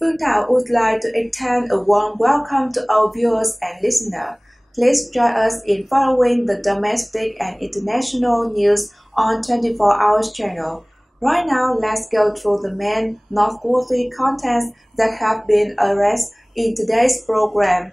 Thảo would like to extend a warm welcome to our viewers and listeners. Please join us in following the domestic and international news on 24 Hours channel. Right now, let's go through the main noteworthy contents that have been addressed in today's program.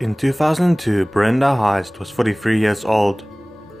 In 2002, Brenda Heist was 43 years old.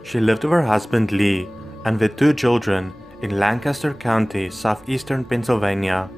She lived with her husband Lee and with two children in Lancaster County, southeastern Pennsylvania.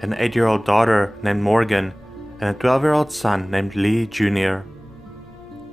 An 8 year old daughter named Morgan and a 12 year old son named Lee Jr.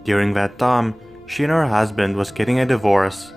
During that time, she and her husband was getting a divorce.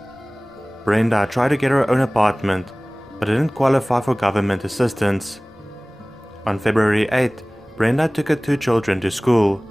Brenda tried to get her own apartment, but didn't qualify for government assistance. On February 8, Brenda took her two children to school.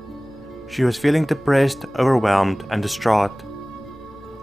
She was feeling depressed, overwhelmed, and distraught.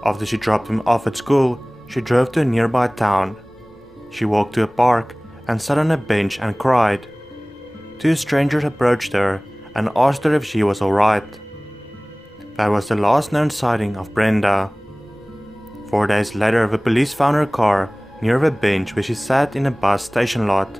After she dropped him off at school, she drove to a nearby town. She walked to a park and sat on a bench and cried. Two strangers approached her and asked her if she was alright. That was the last known sighting of Brenda. Four days later, the police found her car near the bench where she sat in a bus station lot.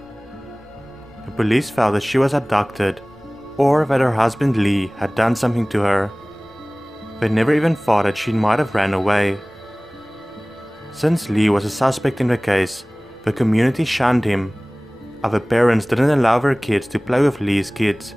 The police felt that she was abducted or that her husband Lee had done something to her. They never even thought that she might have ran away. Since Lee was a suspect in the case, the community shunned him. Other parents didn't allow their kids to play with Lee's kids.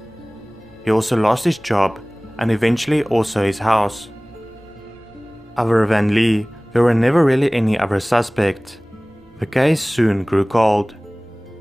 He also lost his job and eventually also his house. Other than Lee, there were never really any other suspects. The case soon grew cold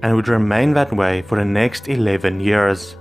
and would remain that way for the next 11 years.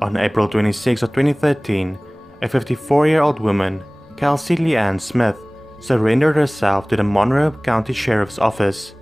On April 26 of 2013, a 54-year-old woman, Kelsey Leanne Smith, surrendered herself to the Monroe County Sheriff's Office.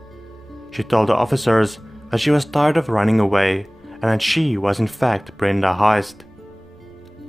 She told the officers that she was tired of running away and that she was in fact Brenda Heist.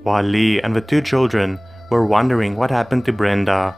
While Lee and the two children were wondering what happened to Brenda,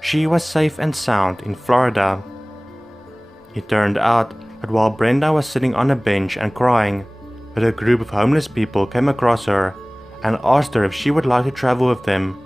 she was safe and sound in Florida. It turned out that while Brenda was sitting on a bench and crying, that a group of homeless people came across her and asked her if she would like to travel with them,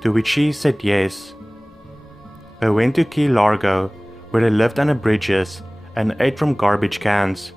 to which she said yes. They went to Key Largo, where they lived under bridges and ate from garbage cans.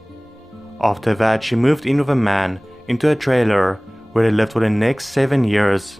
After that, she moved in with a man into a trailer where they lived for the next seven years.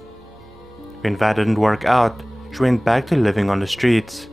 When that didn't work out, she went back to living on the streets.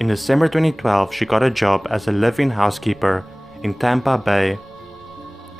In December 2012, she got a job as a live in housekeeper in Tampa Bay.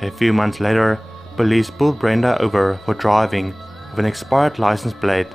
A few months later, police pulled Brenda over for driving with an expired license plate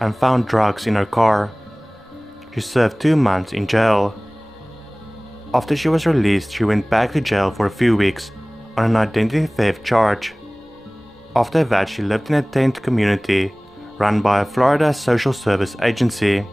and found drugs in her car. She served two months in jail. After she was released, she went back to jail for a few weeks on an identity theft charge. After that, she lived in a tent community run by a Florida social service agency.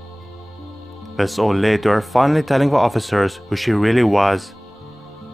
This all led to her finally telling the officers who she really was.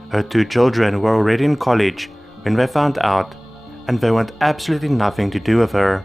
Her two children were already in college when they found out, and they want absolutely nothing to do with her.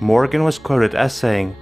Morgan was quoted as saying,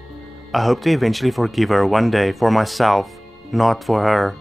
I hope to eventually forgive her one day for myself, not for her.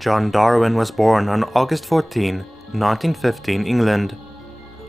John Darwin was born on August 14, 1915, England.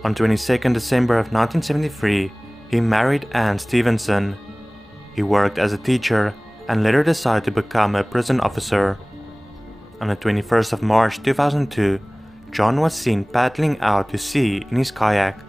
On 22nd December of 1973, he married Anne Stevenson. He worked as a teacher and later decided to become a prison officer. On the 21st of March 2002, John was seen paddling out to sea in his kayak.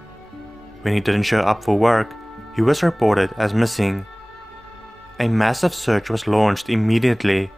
When he didn't show up for work, he was reported as missing. A massive search was launched immediately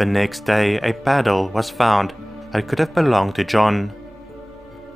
the next day, a paddle was found that could have belonged to John.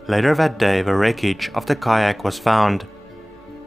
Later that day, the wreckage of the kayak was found.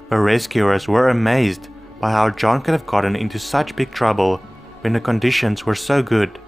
The rescuers were amazed by how John could have gotten into such big trouble when the conditions were so good.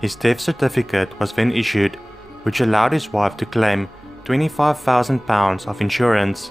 His death certificate was then issued, which allowed his wife to claim £25,000 of insurance.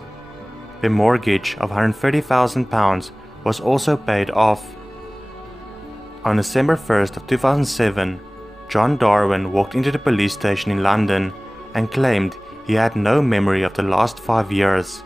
The mortgage of £130,000 was also paid off. On December 1st of 2007, John Darwin walked into the police station in London and claimed he had no memory of the last five years.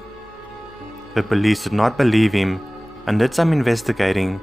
The police did not believe him and did some investigating.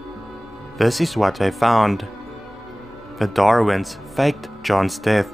This is what they found. The Darwins faked John's death.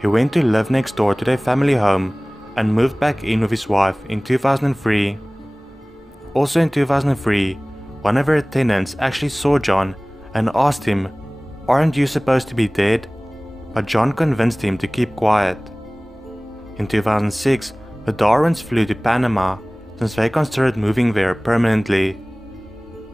He went to live next door to their family home and moved back in with his wife in 2003. Also in 2003, one of her tenants actually saw John and asked him, Aren't you supposed to be dead? But John convinced him to keep quiet. In 2006, the Darwins flew to Panama since they considered moving there permanently.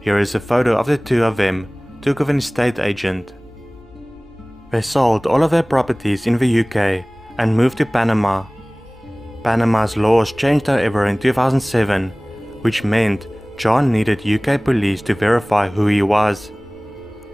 Here is a photo of the two of them took of an estate agent. They sold all of their properties in the UK and moved to Panama. Panama's laws changed however in 2007, which meant John needed UK police to verify who he was.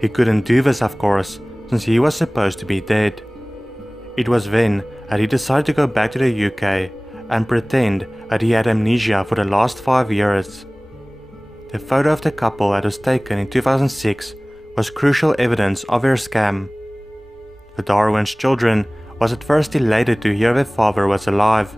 He couldn't do this of course, since he was supposed to be dead. It was then that he decided to go back to the UK and pretend that he had amnesia for the last five years. The photo of the couple that was taken in 2006 was crucial evidence of their scam. The Darwin's children was at first elated to hear their father was alive,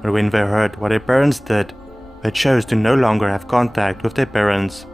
but when they heard what their parents did, they chose to no longer have contact with their parents.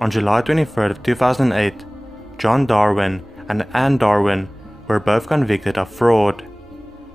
On July 23, 2008, John Darwin and Anne Darwin were both convicted of fraud.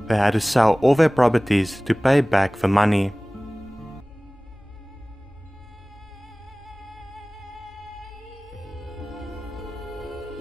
They had to sell all their properties to pay back the money.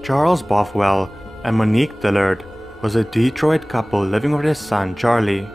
Charles Bothwell and Monique Dillard was a Detroit couple living with their son Charlie.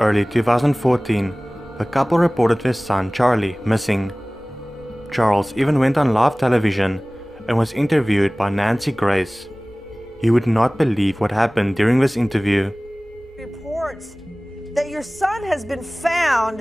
Early 2014, the couple reported their son Charlie missing. Charles even went on live television and was interviewed by Nancy Grace. He would not believe what happened during this interview. Reports that your son has been found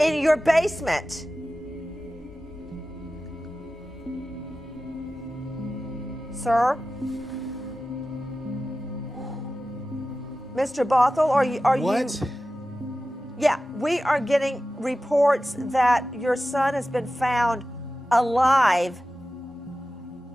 in your basement. Sir? Mr. Bothwell, are you are What? you Yeah, we are getting reports that your son has been found alive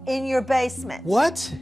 in your basement. What?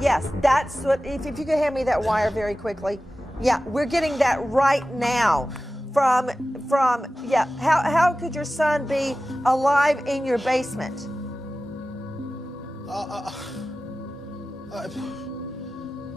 Yes, that's what. If, if you could hand me that wire very quickly. Yeah, we're getting that right now from from. Yeah, how how could your son be alive in your basement? Uh, uh,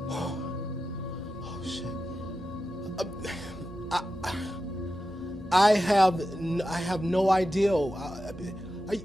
oh, oh, shit. I, I have I have no idea. Uh, I,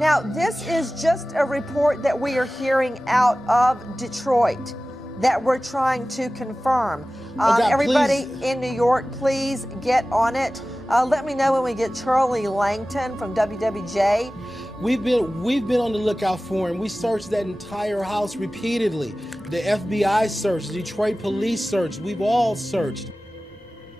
Now, this is just a report that we are hearing out of Detroit that we're trying to confirm. Um, God, everybody please. in New York, please get on it. Uh, let me know when we get Charlie Langton from WWJ. We've been we've been on the lookout for him. We searched that entire house repeatedly. The FBI searched, the Detroit police searched. We've all searched.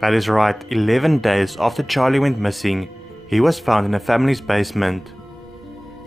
That is right, 11 days after Charlie went missing, he was found in a family's basement.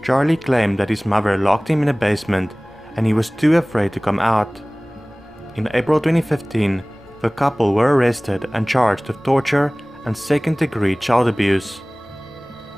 Charlie claimed that his mother locked him in a basement and he was too afraid to come out. In April 2015, the couple were arrested and charged with torture and second degree child abuse.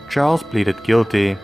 Charles pleaded guilty.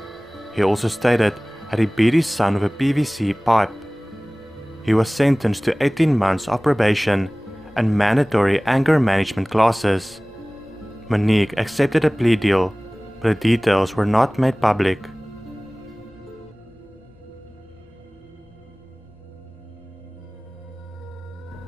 He also stated that he beat his son with a PVC pipe. He was sentenced to 18 months of probation and mandatory anger management classes. Monique accepted a plea deal, but the details were not made public.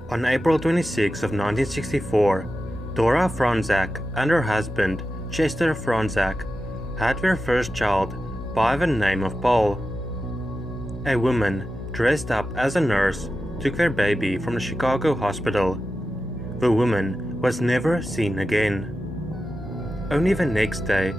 On April 26 of 1964, Dora Fronczak and her husband, Chester Fronczak, had their first child by the name of Paul. A woman dressed up as a nurse took their baby from the Chicago hospital. The woman was never seen again. Only the next day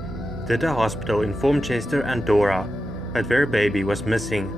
did the hospital inform Chester and Dora that their baby was missing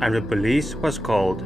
and the police was called.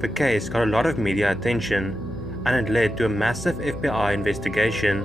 The case got a lot of media attention and it led to a massive FBI investigation.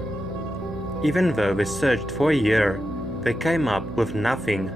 Even though they searched for a year, they came up with nothing.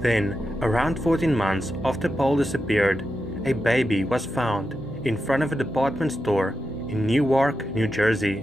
Then, around 14 months after Paul disappeared, a baby was found in front of a department store in Newark, New Jersey.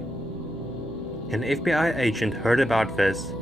An FBI agent heard about this.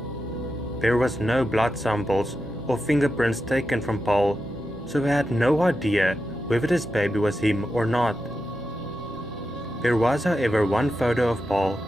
There was no blood samples or fingerprints taken from Paul, so they had no idea whether this baby was him or not. There was, however, one photo of Paul.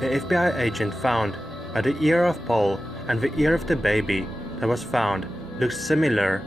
The FBI agent found that the ear of Paul and the ear of the baby that was found looked similar.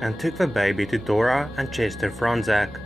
and took the baby to Dora and Chester Fronczak.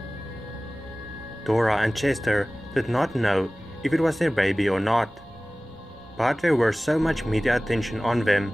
Dora and Chester did not know if it was their baby or not, but there was so much media attention on them,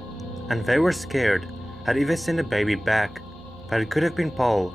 and they were scared that if they sent the baby back, that it could have been Paul.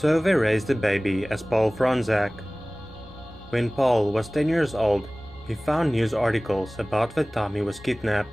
So they raised the baby as Paul Fronczak. When Paul was 10 years old, he found news articles about the time he was kidnapped.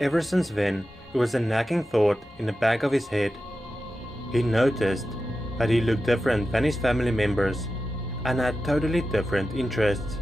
Ever since then, it was a nagging thought in the back of his head. He noticed that he looked different than his family members and had totally different interests.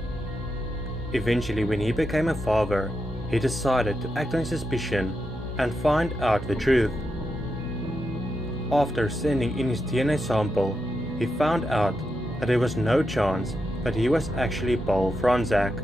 Eventually, when he became a father, he decided to act on suspicion and find out the truth. After sending in his DNA sample, he found out that there was no chance that he was actually Paul Fronczak.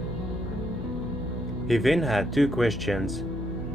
He then had two questions.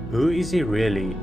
Who is he really?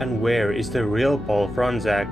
And where is the real Paul Fronczak?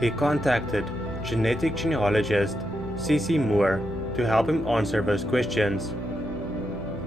He contacted genetic genealogist CeCe Moore to help him answer those questions.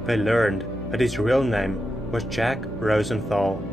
They learned that his real name was Jack Rosenthal.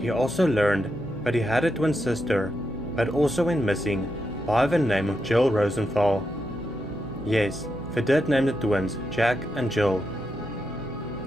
He also learned that he had a twin sister but also went missing by the name of Jill Rosenthal. Yes, they did name the twins Jack and Jill.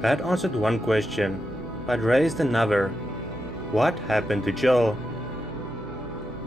That answered one question, but raised another. What happened to Jill?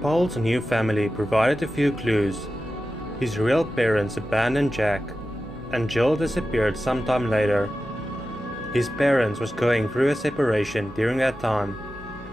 Paul's new family provided a few clues. His real parents abandoned Jack, and Jill disappeared sometime later. His parents was going through a separation during that time,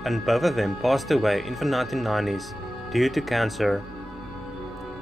and both of them passed away in the 1990s due to cancer.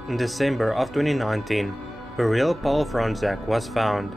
In December of 2019, the real Paul Fronczak was found.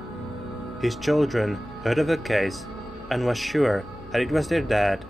His children heard of the case and was sure that it was their dad,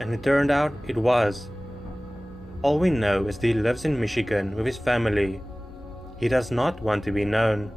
and it turned out it was. All we know is that he lives in Michigan with his family. He does not want to be known.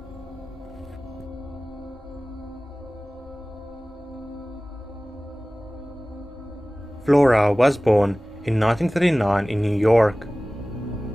Flora was born in 1939 in New York.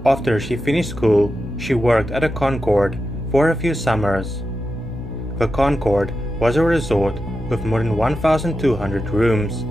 After she finished school, she worked at a Concord for a few summers. The Concord was a resort with more than 1,200 rooms.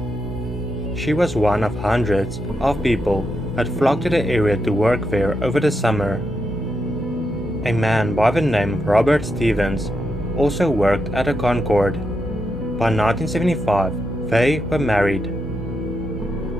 She was one of hundreds of people that flocked to the area to work there over the summer. A man by the name of Robert Stevens also worked at a Concord. By 1975, they were married.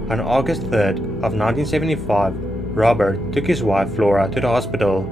On August 3rd of 1975, Robert took his wife Flora to the hospital.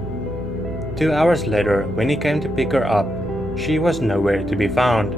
Two hours later, when he came to pick her up, she was nowhere to be found.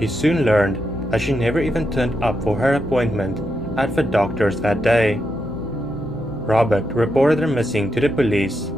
He soon learned that she never even turned up for her appointment at the doctor's that day. Robert reported her missing to the police.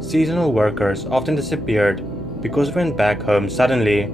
Seasonal workers often disappeared because went back home suddenly.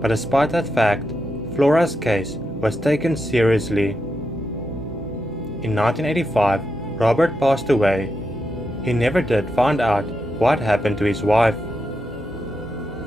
But despite that fact, Flora's case was taken seriously. In 1985, Robert passed away. He never did find out what happened to his wife.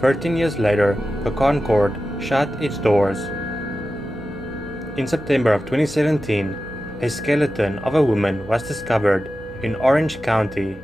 Thirteen years later, the Concord shut its doors. In September of 2017, a skeleton of a woman was discovered in Orange County.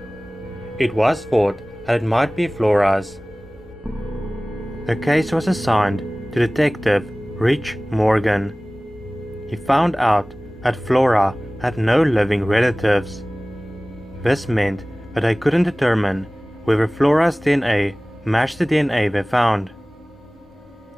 It was thought that it might be Flora's. The case was assigned to Detective Rich Morgan. He found out that Flora had no living relatives. This meant that they couldn't determine whether Flora's DNA matched the DNA they found.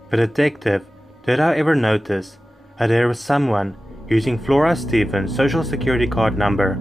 The detective did however notice that there was someone using Flora Stevens' social security card number.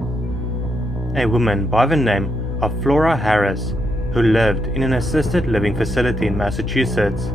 A woman by the name of Flora Harris who lived in an assisted living facility in Massachusetts.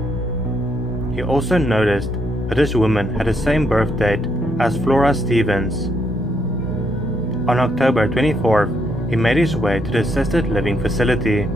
He also noticed that this woman had the same birth date as Flora Stevens. On October 24th, he made his way to the assisted living facility.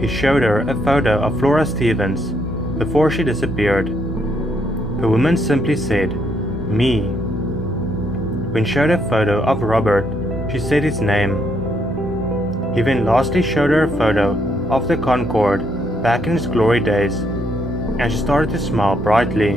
He showed her a photo of Flora Stevens before she disappeared. The woman simply said, Me. When showed a photo of Robert, she said his name. He then lastly showed her a photo of the Concord back in its glory days and she started to smile brightly.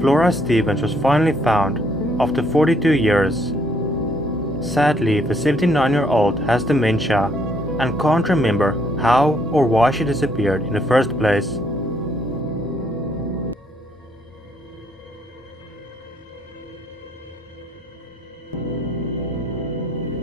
Flora Stevens was finally found after 42 years. Sadly, the 79 year old has dementia and can't remember how or why she disappeared in the first place.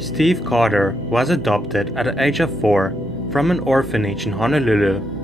Steve Carter was adopted at the age of 4 from an orphanage in Honolulu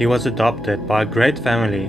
he was adopted by a great family,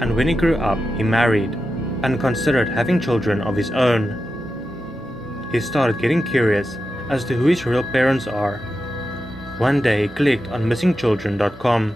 and when he grew up, he married and considered having children of his own. He started getting curious as to who his real parents are. One day he clicked on missingchildren.com.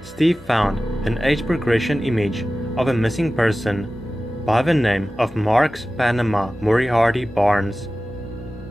Steve found an age progression image of a missing person by the name of Marx Panama Moriarty Barnes.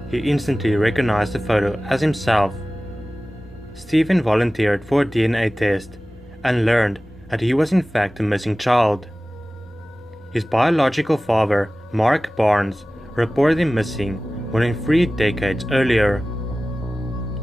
He instantly recognized the photo as himself. Stephen volunteered for a DNA test and learned that he was in fact a missing child. His biological father, Mark Barnes, reported him missing more than three decades earlier.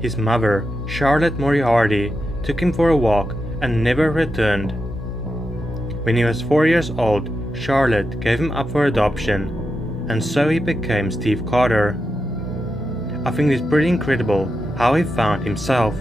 His mother, Charlotte Moriarty, took him for a walk and never returned. When he was four years old, Charlotte gave him up for adoption, and so he became Steve Carter. I think it's pretty incredible how he found himself.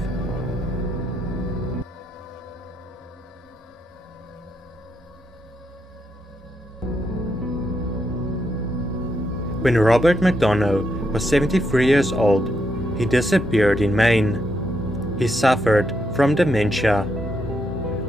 When Robert McDonough was 73 years old, he disappeared in Maine. He suffered from dementia.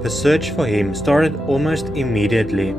The search for him started almost immediately.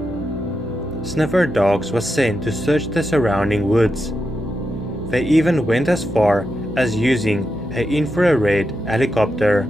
Sniffer dogs were sent to search the surrounding woods. They even went as far as using an infrared helicopter.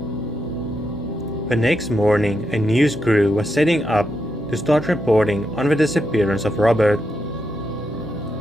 The next morning, a news crew was setting up to start reporting on the disappearance of Robert.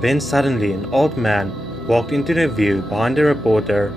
Then suddenly an old man walked into the view behind the reporter.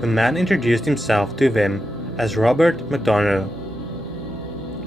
The man introduced himself to them as Robert McDonough.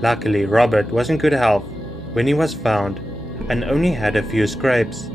Luckily, Robert was in good health when he was found and only had a few scrapes.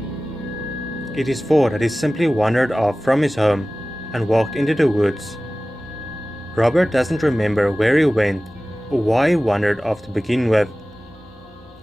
It is thought that he simply wandered off from his home and walked into the woods. Robert doesn't remember where he went or why he wandered off to begin with.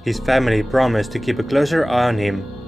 His family promised to keep a closer eye on him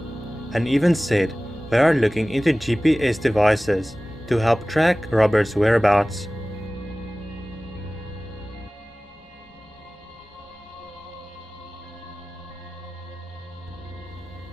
and even said they are looking into GPS devices to help track Robert's whereabouts.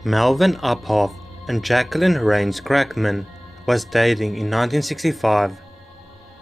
Melvin Uphoff and Jacqueline Rains Crackman was dating in 1965.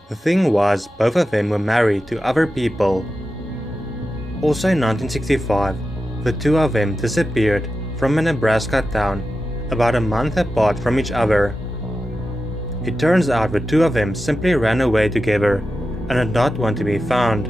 The thing was, both of them were married to other people. Also in 1965, the two of them disappeared from a Nebraska town about a month apart from each other. It turns out the two of them simply ran away together and did not want to be found.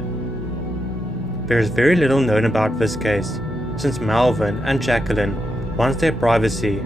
There is very little known about this case, since Malvin and Jacqueline want their privacy.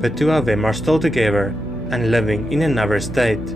The two of them are still together and living in another state.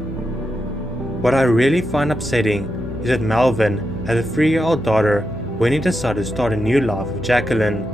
What I really find upsetting is that Malvin had a three year old daughter when he decided to start a new life with Jacqueline.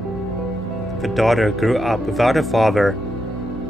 The daughter grew up without a father,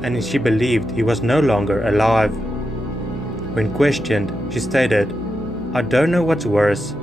and she believed he was no longer alive. When questioned, she stated, I don't know what's worse,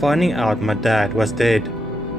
finding out my dad was dead,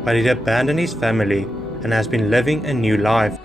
but he'd abandoned his family and has been living a new life.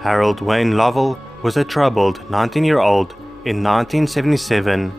Harold Wayne Lovell was a troubled 19 year old in 1977.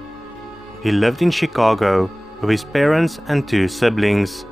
He lived in Chicago with his parents and two siblings.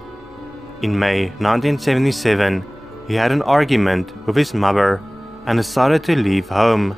In May 1977, he had an argument with his mother and decided to leave home.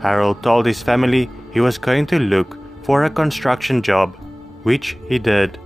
Harold told his family he was going to look for a construction job, which he did.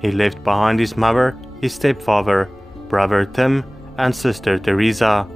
He left behind his mother, his stepfather, brother Tim, and sister Teresa.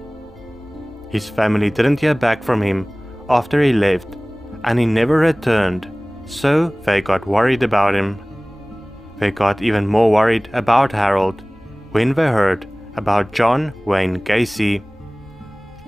His family didn't hear back from him after he left, and he never returned, so they got worried about him. They got even more worried about Harold when they heard about John Wayne Gacy.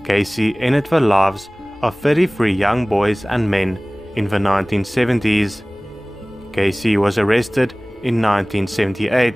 Gacy ended the lives of 33 young boys and men in the 1970s. Gacy was arrested in 1978.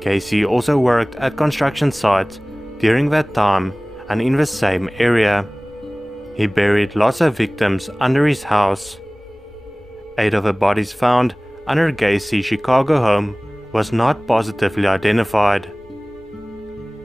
Gacy also worked at construction sites during that time and in the same area. He buried lots of victims under his house. Eight of the bodies found under Gacy's Chicago home was not positively identified.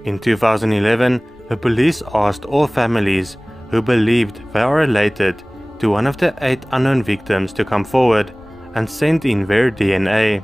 In 2011, the police asked all families who believed they are related to one of the eight unknown victims to come forward and send in their DNA.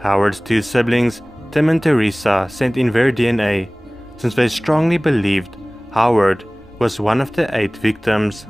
Howard's two siblings Tim and Teresa sent in their DNA since they strongly believed Howard was one of the eight victims.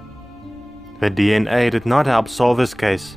The DNA did not help solve this case.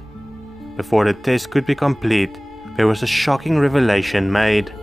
Before the test could be complete, there was a shocking revelation made.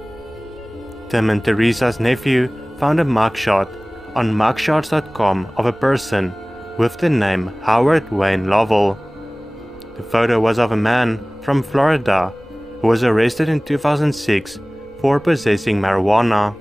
Tim and Teresa's nephew found a mugshot on mugshots.com of a person with the name Howard Wayne Lovell. The photo was of a man from Florida who was arrested in 2006 for possessing marijuana.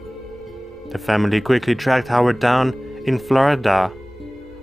The family quickly tracked Howard down in Florida.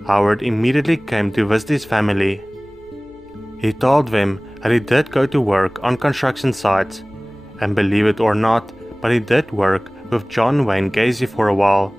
Howard immediately came to visit his family. He told them that he did go to work on construction sites, and believe it or not, but he did work with John Wayne Gacy for a while.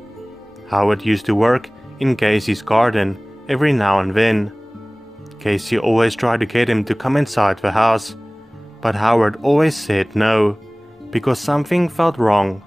Howard used to work in Gacy's garden every now and then. Gacy always tried to get him to come inside the house, but Howard always said no, because something felt wrong.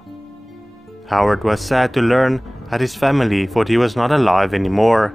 Howard was sad to learn that his family thought he was not alive anymore.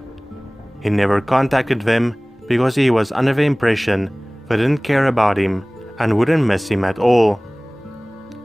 He never contacted them because he was under the impression they didn't care about him and wouldn't miss him at all.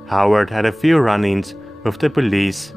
Howard had a few run ins with the police,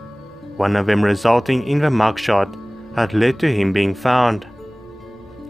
one of them resulting in the mugshot that led to him being found.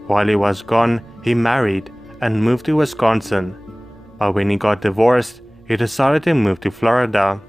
While he was gone, he married and moved to Wisconsin, but when he got divorced, he decided to move to Florida.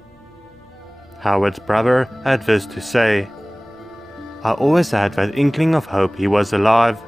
Howard's brother had this to say I always had that inkling of hope he was alive.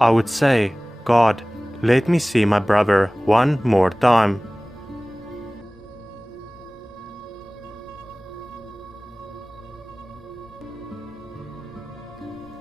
I would say, God, let me see my brother one more time.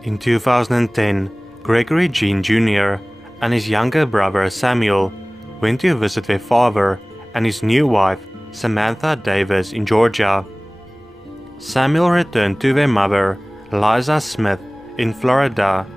In 2010, Gregory Jean Jr. and his younger brother Samuel went to visit their father and his new wife Samantha Davis in Georgia. Samuel returned to their mother, Liza Smith, in Florida,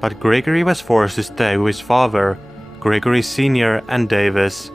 but Gregory was forced to stay with his father, Gregory Sr. and Davis.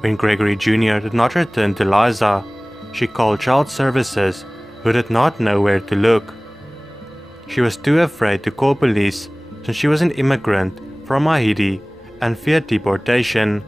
When Gregory Jr. did not return to Liza, she called Child Services, who did not know where to look. She was too afraid to call police since she was an immigrant from Haiti and feared deportation.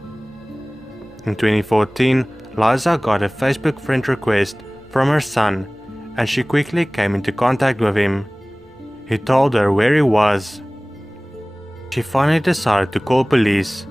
In 2014, Liza got a Facebook friend request from her son and she quickly came into contact with him. He told her where he was. She finally decided to call police.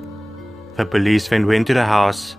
The police then went to the house.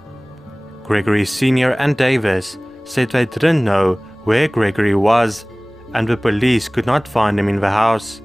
Gregory Sr. and Davis said they didn't know where Gregory was and the police could not find him in the house.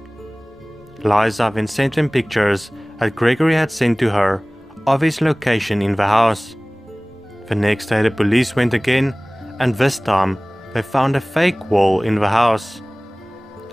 Liza then sent them pictures that Gregory had sent to her of his location in the house. The next day the police went again and this time they found a fake wall in the house.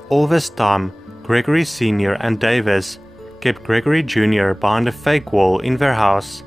All this time, Gregory Sr. and Davis kept Gregory Jr. behind a fake wall in their house.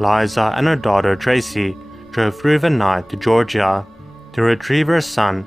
Liza and her daughter Tracy drove through the night to Georgia to retrieve her son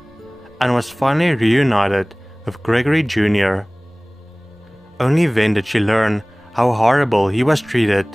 and was finally reunited with Gregory Jr. Only then did she learn how horrible he was treated.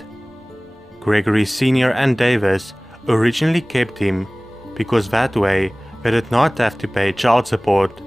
Gregory Sr. and Davis originally kept him because that way they did not have to pay child support.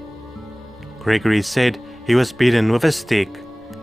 Gregory said he was beaten with a stick,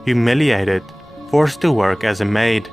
humiliated, forced to work as a maid,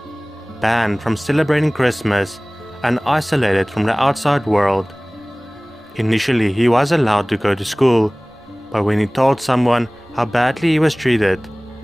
banned from celebrating Christmas, and isolated from the outside world. Initially, he was allowed to go to school, but when he told someone how badly he was treated,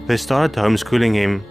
they started homeschooling him.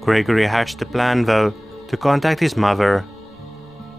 Gregory hatched a plan, though, to contact his mother.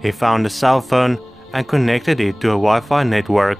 He found a cell phone and connected it to a Wi Fi network.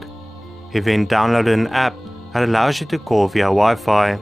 He then downloaded an app that allows you to call via Wi Fi.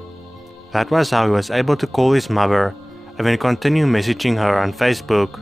That was how he was able to call his mother and then continue messaging her on Facebook.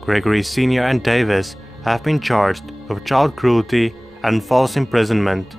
Gregory Sr. and Davis have been charged with child cruelty and false imprisonment.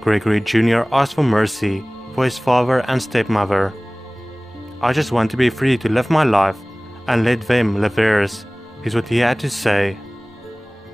Gregory Jr. asked for mercy for his father and stepmother. I just want to be free to live my life and let them live theirs, is what he had to say.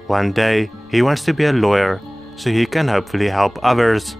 One day, he wants to be a lawyer so he can hopefully help others.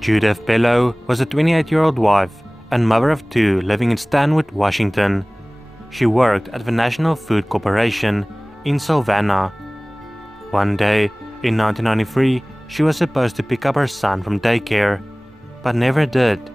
Judith Bello was a 28 year old wife and mother of two living in Stanwood, Washington. She worked at the National Food Corporation in Savannah. One day, in 1993, she was supposed to pick up her son from daycare, but never did.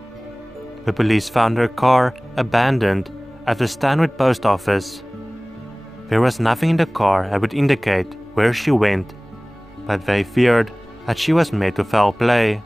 The police found her car abandoned at the Stanwood post office. There was nothing in the car that would indicate where she went, but they feared that she was met with foul play.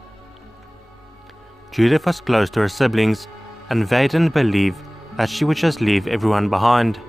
Judith was close to her siblings, and they didn't believe that she would just leave everyone behind.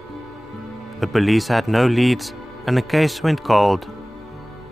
The police had no leads, and the case went cold.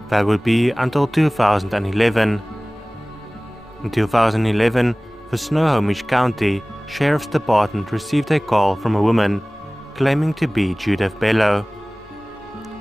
That would be until 2011. In 2011, the Snohomish County Sheriff's Department received a call from a woman claiming to be Judith Bello.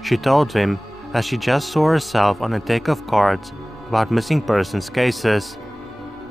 She told them that she just saw herself on a deck of cards about missing persons cases.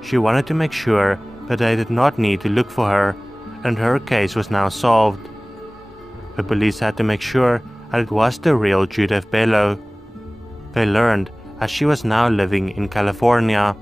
She wanted to make sure that they did not need to look for her and her case was now solved. The police had to make sure that it was the real Judith Bello. They learned that she was now living in California.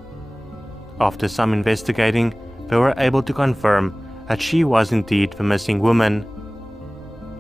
After some investigating, they were able to confirm that she was indeed the missing woman.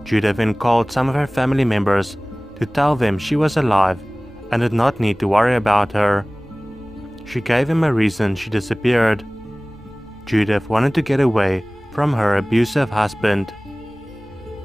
Judith then called some of her family members to tell them she was alive and did not need to worry about her. She gave him a reason she disappeared. Judith wanted to get away from her abusive husband.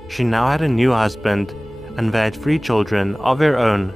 She now had a new husband and they had three children of their own.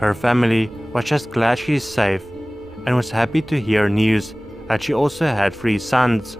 Her family was just glad she is safe and was happy to hear news that she also had three sons.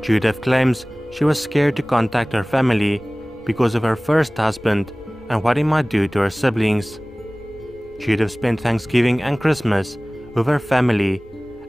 Judith claims she was scared to contact her family because of her first husband and what he might do to her siblings. Judith spent Thanksgiving and Christmas with her family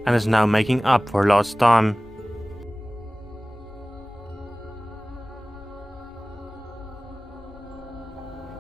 and is now making up for lost time.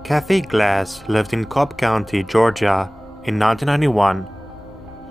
Kathy Glass lived in Cobb County, Georgia in 1991.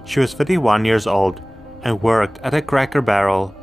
She was 51 years old and worked at a Cracker Barrel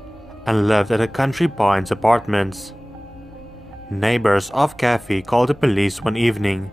and lived at a Country Pines apartments. Neighbors of Kathy called the police one evening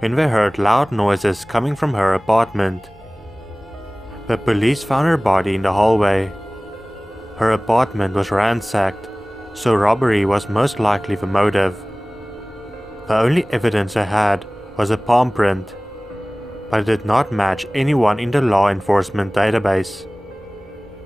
when they heard loud noises coming from her apartment. The police found her body in the hallway. Her apartment was ransacked, so robbery was most likely the motive. The only evidence they had was a palm print, but it did not match anyone in the law enforcement database.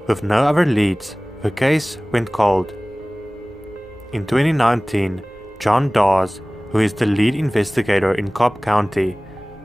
With no other leads, the case went cold. In 2019, John Dawes, who is the lead investigator in Cobb County,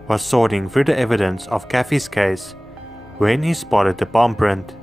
was sorting through the evidence of Kathy's case when he spotted the palm print.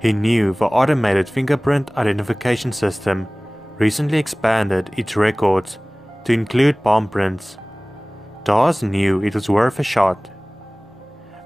He knew the automated fingerprint identification system recently expanded its records to include palm prints. Dawes knew it was worth a shot.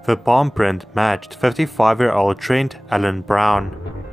The palm print matched 55 year old Trent Allen Brown.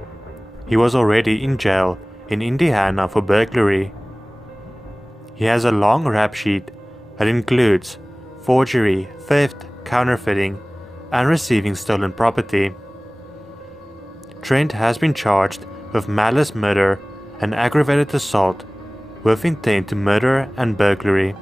He was already in jail in Indiana for burglary. He has a long rap sheet that includes forgery, theft, counterfeiting, and receiving stolen property. Trent has been charged with malice murder and aggravated assault with intent to murder and burglary.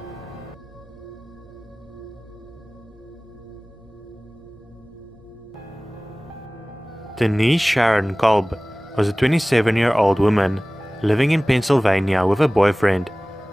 Denise Sharon Kulb was a 27 year old woman living in Pennsylvania with a boyfriend,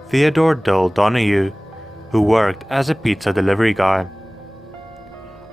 Theodore Dole Donahue, who worked as a pizza delivery guy.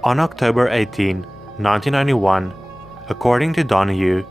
On October 18, 1991, according to Donahue,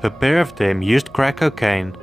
the pair of them used crack cocaine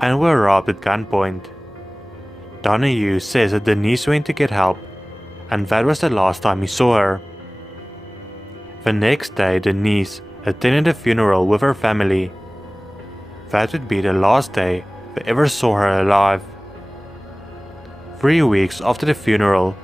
and were robbed at gunpoint. Donahue says that Denise went to get help, and that was the last time he saw her. The next day, Denise attended a funeral with her family. That would be the last day they ever saw her alive. Three weeks after the funeral,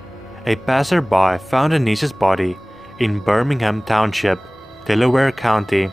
a passerby found Denise's body in Birmingham Township, Delaware County.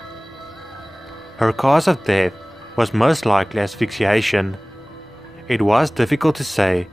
Her cause of death was most likely asphyxiation. It was difficult to say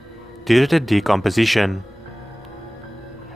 due to the decomposition.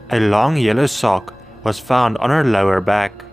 A long yellow sock was found on her lower back.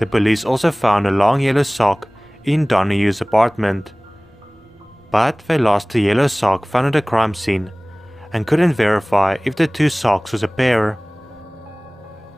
The police also found a long yellow sock in Donahue's apartment. But they lost the yellow sock found at the crime scene and couldn't verify if the two socks was a pair.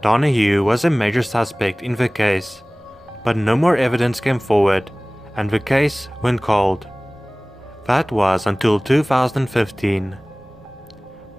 Donahue was a major suspect in the case, but no more evidence came forward and the case went cold. That was until 2015.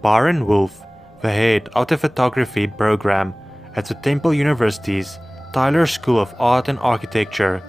Byron Wolfe, the head of the photography program at the Temple University's Tyler School of Art and Architecture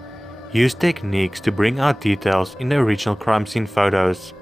used techniques to bring out details in the original crime scene photos.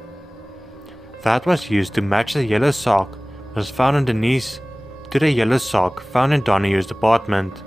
That was used to match the yellow sock that was found on Denise to the yellow sock found in Donahue's apartment.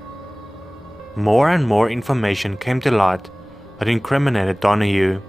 More and more information came to light that incriminated Donahue.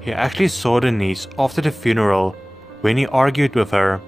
He actually saw Denise after the funeral when he argued with her.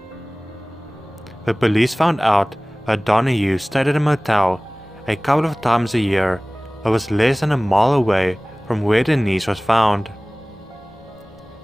The police found out that Donahue stayed at a motel a couple of times a year that was less than a mile away from where Denise was found.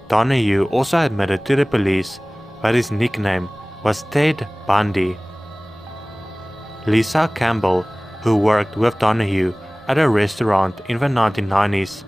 Donahue also admitted to the police that his nickname was Ted Bundy. Lisa Campbell, who worked with Donahue at a restaurant in the 1990s,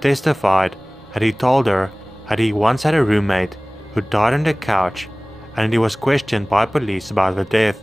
testified that he told her that he once had a roommate who died on the couch and he was questioned by police about the death.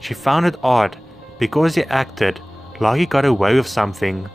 She found it odd because he acted like he got away with something.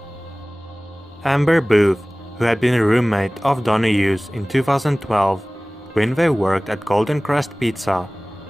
Amber Booth, who had been a roommate of Donahue's in 2012 when they worked at Golden Crust Pizza,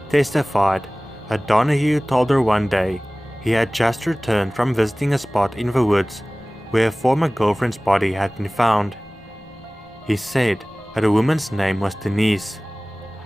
testified that Donahue told her one day he had just returned from visiting a spot in the woods where a former girlfriend's body had been found. He said that the woman's name was Denise,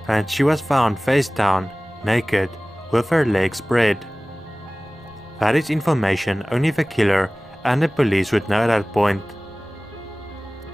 and she was found face down, naked, with her legs spread. That is information only the killer and the police would know at that point.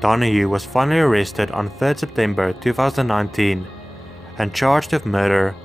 Donahue was finally arrested on 3rd September 2019 and charged with murder,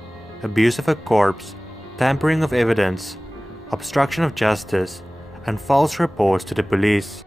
abuse of a corpse, tampering of evidence, obstruction of justice, and false reports to the police.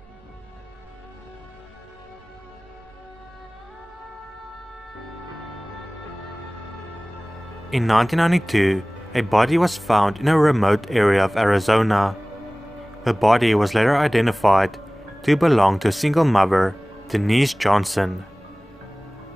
In 1992, a body was found in a remote area of Arizona. The body was later identified to belong to a single mother, Denise Johnson.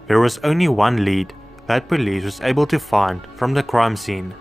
There was only one lead that police was able to find from the crime scene.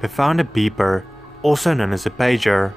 They found a beeper, also known as a pager.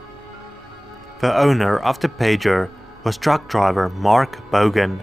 The owner of the pager was truck driver Mark Bogan.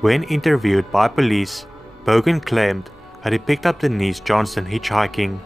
When interviewed by police, Bogan claimed that he picked up Denise Johnson hitchhiking.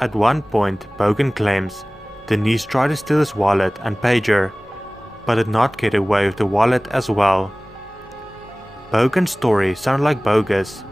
At one point, Bogan claims Denise tried to steal his wallet and pager, but did not get away with the wallet as well. Bogan's story sounded like bogus,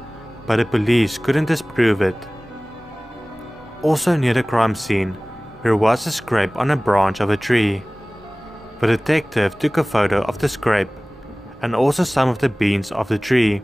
but the police couldn't disprove it. Also near the crime scene, there was a scrape on a branch of a tree. The detective took a photo of the scrape and also some of the beans of the tree.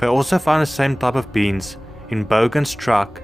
They also found the same type of beans in Bogan's truck.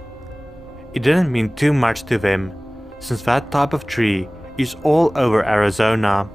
It didn't mean too much to them, since that type of tree is all over Arizona.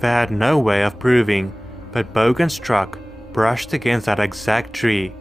They had no way of proving that Bogan's truck brushed against that exact tree.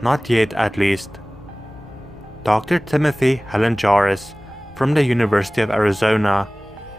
Not yet, at least. Dr. Timothy Helentjaris from the University of Arizona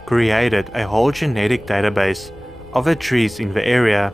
created a whole genetic database of the trees in the area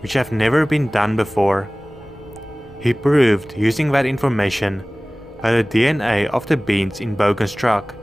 which have never been done before. He proved using that information that the DNA of the beans in Bogan's truck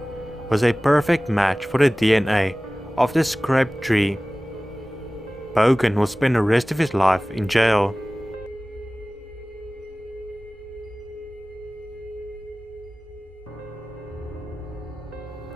was a perfect match for the DNA of the scraped tree. Bogan will spend the rest of his life in jail.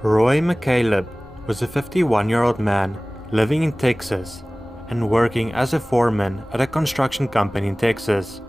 Roy McCaleb was a 51 year old man living in Texas and working as a foreman at a construction company in Texas.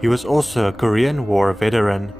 He was also a Korean War veteran.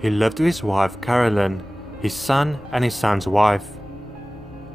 He lived with his wife Carolyn, his son, and his son's wife.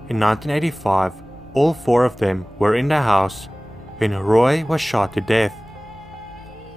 In 1985, all four of them were in the house when Roy was shot to death.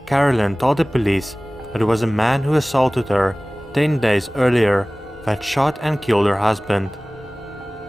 Carolyn told the police that it was a man who assaulted her 10 days earlier that shot and killed her husband.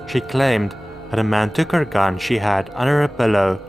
She claimed that a man took her gun she had under a pillow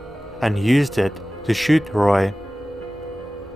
and used it to shoot Roy.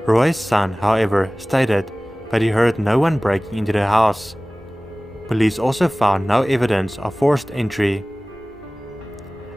Roy's son, however, stated that he heard no one breaking into the house. Police also found no evidence of forced entry.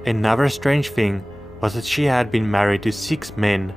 Another strange thing was that she had been married to six men.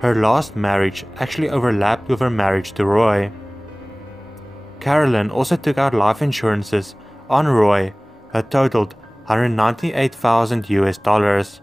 Her last marriage actually overlapped with her marriage to Roy. Carolyn also took out life insurances on Roy that totaled 198,000 US dollars,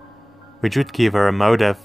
which would give her a motive.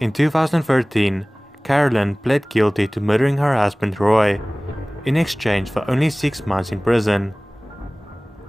In 2013, Carolyn pled guilty to murdering her husband Roy in exchange for only six months in prison.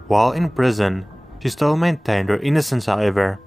While in prison, she still maintained her innocence, however.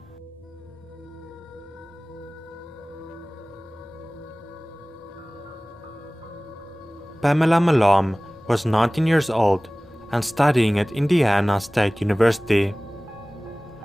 Pamela Milam was 19 years old and studying at Indiana State University.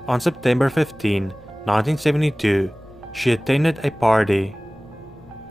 On September 15, 1972, she attended a party.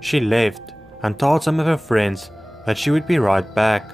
She left and told some of her friends that she would be right back.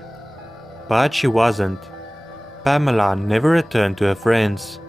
But she wasn't. Pamela never returned to her friends.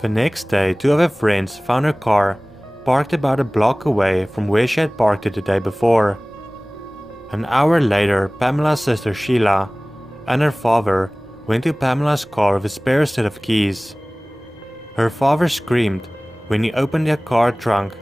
The next day, two of her friends found her car parked about a block away from where she had parked it the day before. An hour later, Pamela's sister Sheila and her father went to Pamela's car with a spare set of keys. Her father screamed when he opened their car trunk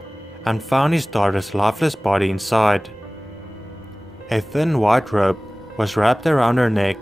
and found his daughter's lifeless body inside. A thin white rope was wrapped around her neck,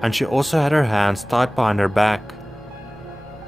and she also had her hands tied behind her back.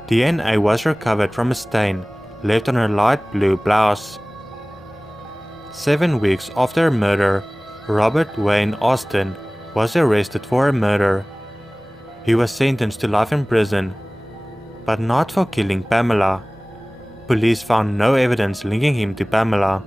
The DNA was recovered from a stain left on her light blue blouse. Seven weeks after her murder, Robert Wayne Austin was arrested for her murder. He was sentenced to life in prison, but not for killing Pamela. Police found no evidence linking him to Pamela.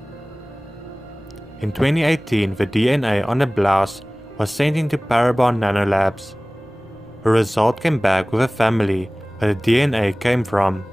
In 2018, the DNA on the blouse was sent into Parabon Nanolabs. A result came back with a family where the DNA came from.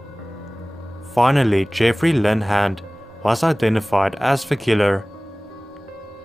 Finally, Jeffrey Lynn Hand was identified as the killer.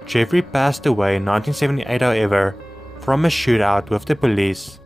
Jeffrey passed away in 1978 however, from a shootout with the police.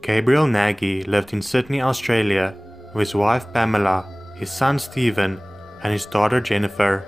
Gabriel Nagy lived in Sydney, Australia with his wife Pamela, his son Stephen, and his daughter Jennifer.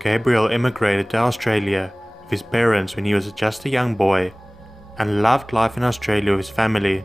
Gabriel immigrated to Australia with his parents when he was just a young boy and loved life in Australia with his family.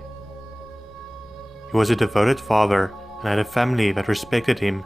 He was a devoted father and had a family that respected him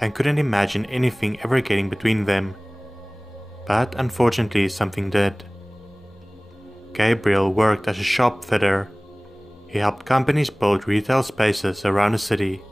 and couldn't imagine anything ever getting between them. But unfortunately, something did. Gabriel worked as a shop fitter. He helped companies build retail spaces around the city.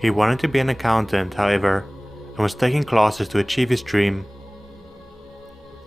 He wanted to be an accountant, however, and was taking classes to achieve his dream.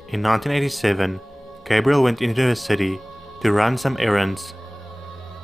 In 1987, Gabriel went into the city to run some errands.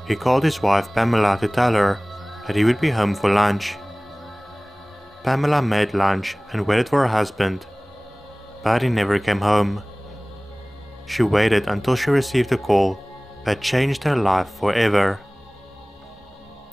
He called his wife Pamela to tell her that he would be home for lunch. Pamela made lunch and waited for her husband, but he never came home. She waited until she received a call that changed her life forever.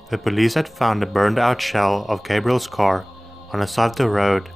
The police had found a burned out shell of Gabriel's car on the side of the road.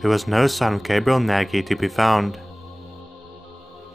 There was no sign of Gabriel Nagy to be found.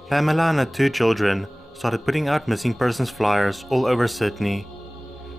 Pamela and her two children started putting out missing persons flyers all over Sydney.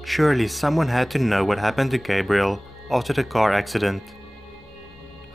Surely someone had to know what happened to Gabriel after the car accident.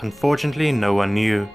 Unfortunately, no one knew.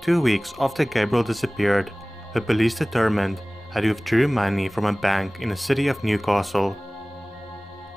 Two weeks after Gabriel disappeared, the police determined that he withdrew money from a bank in the city of Newcastle.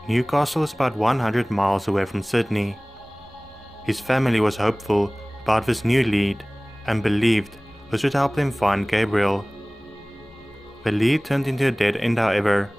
Newcastle is about 100 miles away from Sydney. His family was hopeful about this new lead and believed this would help them find Gabriel. The lead turned into a dead end however,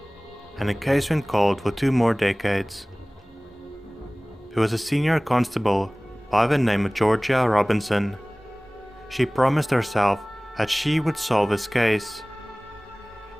and the case went cold for two more decades. There was a senior constable by the name of Georgia Robinson. She promised herself that she would solve this case.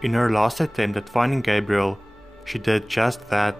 In her last attempt at finding Gabriel, she did just that.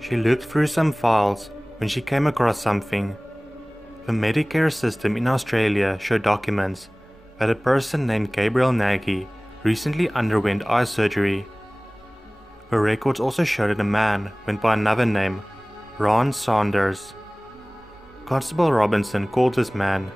She looked through some files when she came across something. The Medicare system in Australia showed documents that a person named Gabriel Nagy recently underwent eye surgery. Her records also showed that a man went by another name, Ron Saunders. Constable Robinson called this man.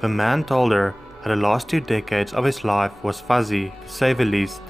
The man told her that the last two decades of his life was fuzzy, to say the least.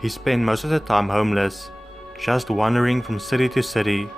He spent most of the time homeless just wandering from city to city.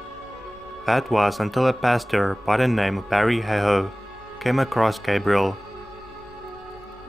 That was until a pastor by the name of Barry Heho came across Gabriel.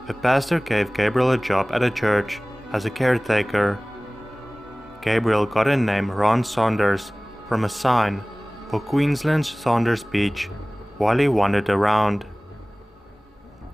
The pastor gave Gabriel a job at a church as a caretaker. Gabriel got a name Ron Saunders from a sign for Queensland's Saunders Beach while he wandered around.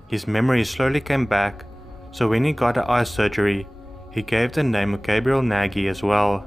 His memory slowly came back, so when he got eye surgery, he gave the name Gabriel Nagy as well.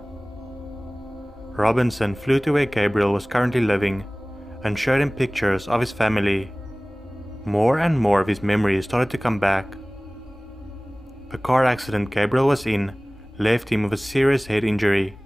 Robinson flew to where Gabriel was currently living and showed him pictures of his family. more and more of his memories started to come back. The car accident Gabriel was in left him with a serious head injury.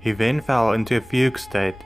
He then fell into a fugue state,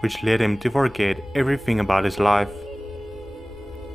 which led him to forget everything about his life.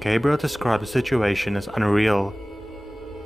Gabriel described the situation as unreal.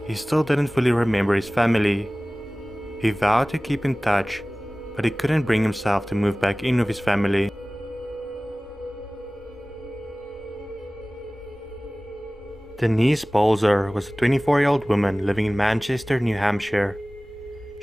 He still didn't fully remember his family. He vowed to keep in touch, but he couldn't bring himself to move back in with his family. Denise Bolzer was a 24 year old woman living in Manchester, New Hampshire.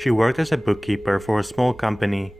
She worked as a bookkeeper for a small company.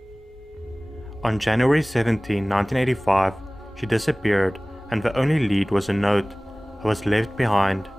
On January 17, 1985, she disappeared, and the only lead was a note that was left behind.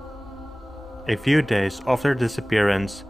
A few days after her disappearance,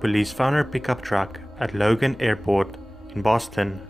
police found her pickup truck at Logan Airport in Boston.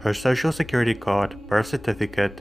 Her social security card, birth certificate,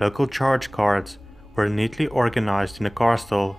local charge cards, were neatly organized in a car stall.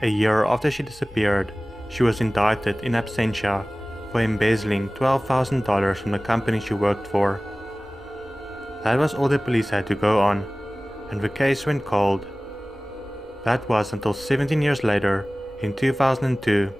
A year after she disappeared, she was indicted in absentia for embezzling $12,000 from the company she worked for. That was all the police had to go on, and the case went cold. That was until 17 years later, in 2002.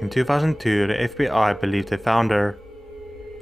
In 2002, the FBI believed they found her.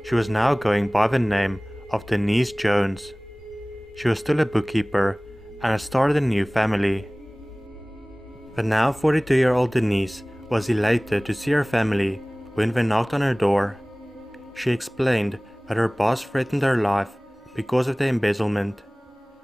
She was now going by the name of Denise Jones. She was still a bookkeeper and had started a new family. The now 42 year old Denise was elated to see her family when they knocked on her door. She explained that her boss threatened her life because of the embezzlement.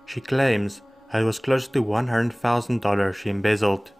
She claims that it was close to $100,000 she embezzled.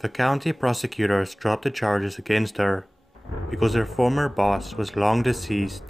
The county prosecutors dropped the charges against her because her former boss was long deceased.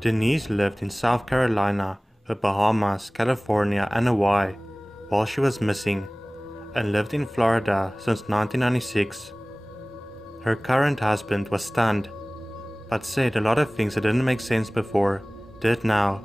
Denise lived in South Carolina, the Bahamas, California, and Hawaii while she was missing, and lived in Florida since 1996. Her current husband was stunned, but said a lot of things that didn't make sense before did now.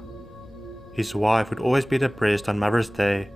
His wife would always be depressed on Mother's Day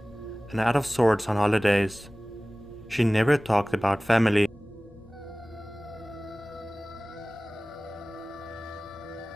and out of sorts on holidays. She never talked about family.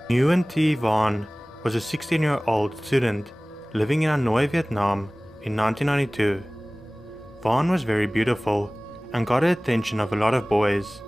Nguyen T. Van was a 16 year old student living in Hanoi, Vietnam in 1992. Vaughn was very beautiful and got the attention of a lot of boys.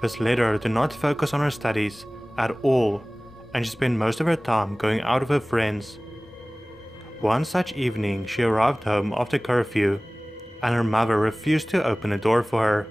This led her to not focus on her studies at all and she spent most of her time going out with her friends. One such evening, she arrived home after curfew and her mother refused to open the door for her.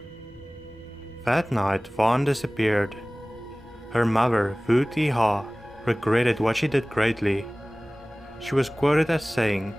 That night, Vaughn disappeared her mother, Vu Thi Ha, regretted what she did greatly. She was quoted as saying,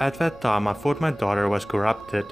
At that time I thought my daughter was corrupted.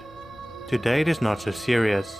Today it is not so serious.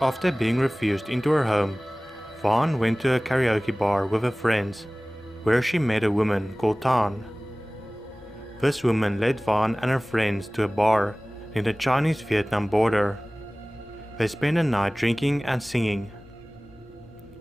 After being refused into her home, Vaughn went to a karaoke bar with her friends, where she met a woman called Tan. This woman led Vaughn and her friends to a bar near the Chinese Vietnam border. They spent the night drinking and singing.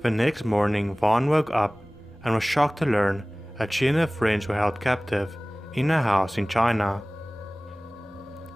The next morning, Vaughn woke up and was shocked to learn that she and her friends were held captive in a house in China.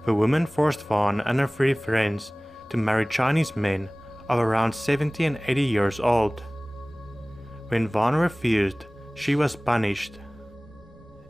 The woman forced Vaughn and her three friends to marry Chinese men of around 70 and 80 years old. When Vaughn refused, she was punished.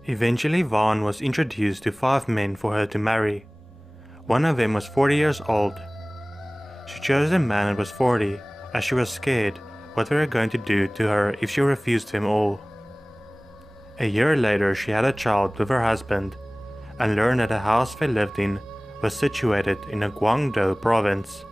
Eventually, Vaughn was introduced to five men for her to marry. One of them was 40 years old. She chose a man that was 40 as she was scared what they were going to do to her if she refused him all. A year later, she had a child with her husband and learned that the house they lived in was situated in the Guangdong province.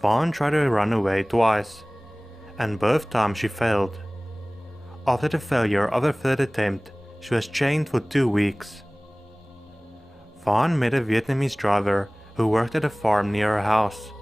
Vaughn tried to run away twice, and both times she failed. After the failure of her third attempt, she was chained for two weeks. Vaughn met a Vietnamese driver who worked at a farm near her house.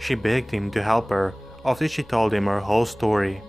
She begged him to help her after she told him her whole story.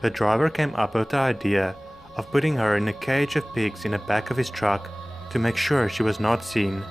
The driver came up with the idea of putting her in a cage of pigs in the back of his truck to make sure she was not seen.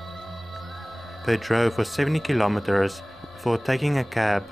They drove for 70 kilometers before taking a cab.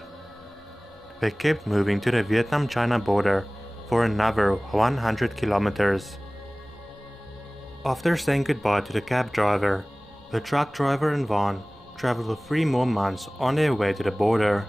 They kept moving to the Vietnam China border for another 100 kilometers. After saying goodbye to the cab driver, the truck driver and Vaughn traveled for three more months on their way to the border.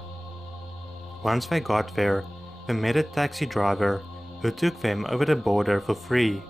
Once they got there, they met a taxi driver who took them over the border for free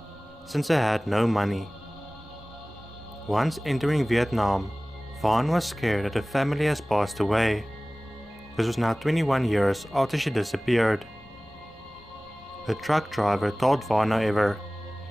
since they had no money. Once entering Vietnam, Vaughn was scared that her family has passed away. This was now 21 years after she disappeared. The truck driver told Vaughn, however,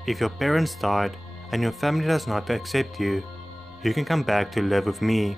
if your parents died and your family does not accept you, you can come back to live with me.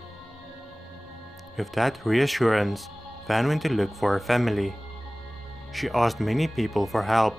With that reassurance, Van went to look for her family. She asked many people for help,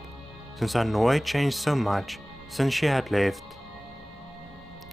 since Hanoi changed so much since she had left.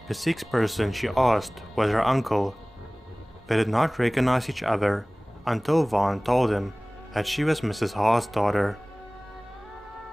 The sixth person she asked was her uncle. They did not recognize each other until Vaughn told him that she was Mrs. Ha's daughter.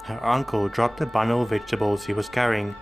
Her uncle dropped the bundle of vegetables he was carrying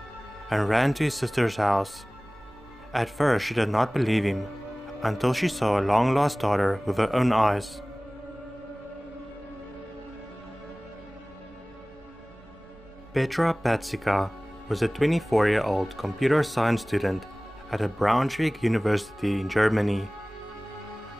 and ran to his sister's house. At first she did not believe him until she saw a long lost daughter with her own eyes. Petra Pazsitka was a 24 year old computer science student at a Braunschweig University in Germany.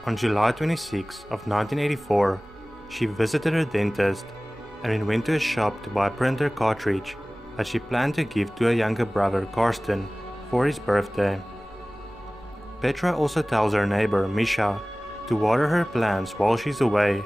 On July 26 of 1984, she visited her dentist and then went to a shop to buy a printer cartridge that she planned to give to her younger brother Karsten for his birthday. Petra also tells her neighbor Misha to water her plants while she's away.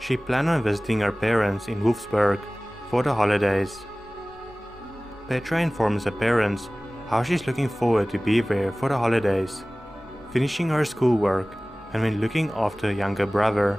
She planned on visiting her parents in Wolfsburg for the holidays. Petra informs her parents how she's looking forward to be there for the holidays, finishing her schoolwork and when looking after her younger brother.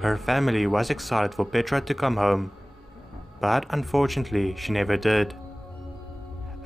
Her family was excited for Petra to come home, but unfortunately she never did.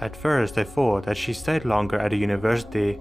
At first they thought that she stayed longer at the university,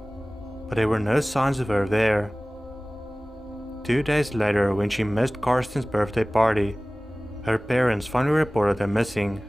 but there were no signs of her there. Two days later, when she missed Karsten's birthday party, her parents finally reported her missing.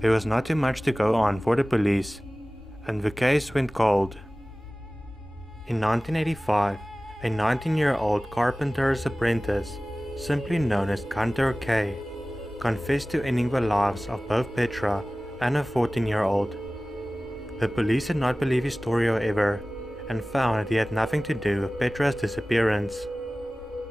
There was not too much to go on for the police, and the case went cold. In 1985, a 19 year old carpenter's apprentice, simply known as Gunter K., confessed to ending the lives of both Petra and a 14 year old. The police did not believe his story, however, and found that he had nothing to do with Petra's disappearance.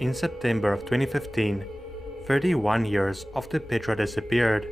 In September of 2015, 31 years after Petra disappeared,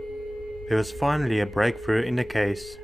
there was finally a breakthrough in the case.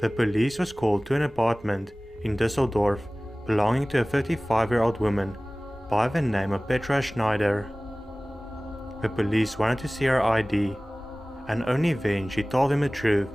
The police was called to an apartment in Düsseldorf belonging to a 35 year old woman by the name of Petra Schneider. The police wanted to see her ID, and only then she told them the truth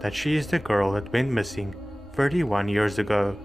that she is the girl that went missing 31 years ago.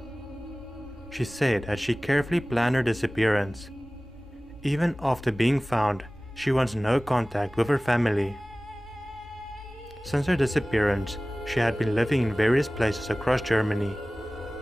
She said that she carefully planned her disappearance. Even after being found, she wants no contact with her family. Since her disappearance, she had been living in various places across Germany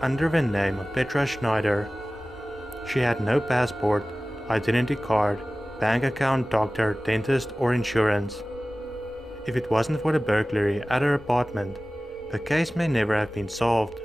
under the name of Petra Schneider. She had no passport, identity card, bank account, doctor, dentist, or insurance. If it wasn't for the burglary at her apartment, the case may never have been solved.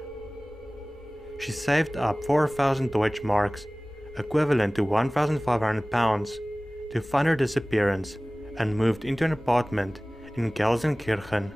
She saved up 4,000 Deutsche marks, equivalent to 1,500 pounds, to fund her disappearance and moved into an apartment in Gelsenkirchen.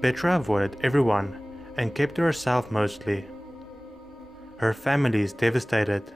Petra avoided everyone and kept to herself mostly. Her family is devastated.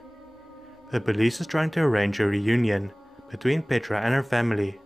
The police is trying to arrange a reunion between Petra and her family,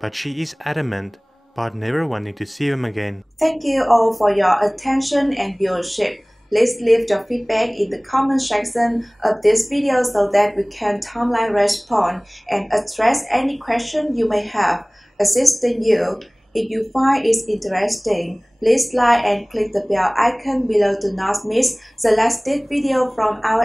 but she is adamant about never wanting to see them again. Thank you all for your attention and viewership. Please leave your feedback in the comment section of this video so that we can timeline respond and address any question you may have assisting you. If you find it interesting, please like and click the bell icon below to not miss the latest video from our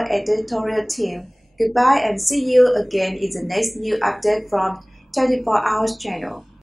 editorial team. Goodbye and see you again in the next new update from 24 Hours channel.